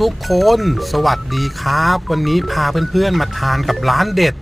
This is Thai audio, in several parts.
ทุกๆคนสวัสดีครับ วันนี้พาเพื่อนๆมาทานกับร้านเด็ด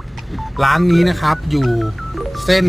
ร้านนี้นะครับอยู่เส้น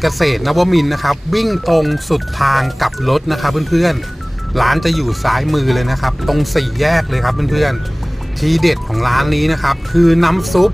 เกษตรนวมินทร์นะครับ วิ่งตรงสุดทางกลับรถนะครับเพื่อนๆร้านจะอยู่ซ้ายมือเลยนะครับ ตรงสี่แยกเลยครับเพื่อนๆทีเด็ดของร้านนี้นะครับ คือน้ำซุป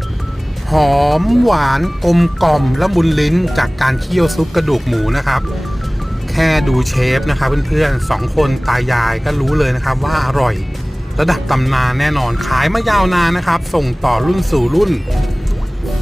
หอมหวานกลมกล่อมละมุนลิ้นจากการเคี่ยวซุปกระดูกหมูนะครับ แค่ดูเชฟนะครับเพื่อนๆสองคนตายายก็รู้เลยนะครับว่าอร่อย ระดับตำนานแน่นอนขายมายาวนานนะครับ ส่งต่อรุ่นสู่รุ่น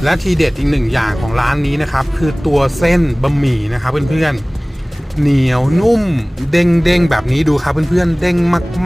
และทีเด็ดอีกหนึ่งอย่างของร้านนี้นะครับ คือตัวเส้นบะหมี่นะครับเพื่อนๆเหนียวนุ่ม เด้งเด้งแบบนี้ดูครับเพื่อนๆเด้ง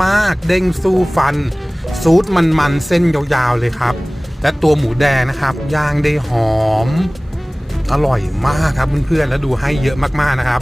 มาก ๆ เด้งสู้ฟันซูดมันๆเส้นยาวๆเลยครับ และตัวหมูแดงนะครับย่างได้หอม อร่อยมากครับเพื่อนๆแล้วดูให้เยอะมากๆนะครับ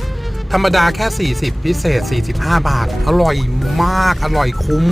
ธรรมดาแค่ 40 พิเศษ 45 บาท อร่อยมากอร่อยคุ้ม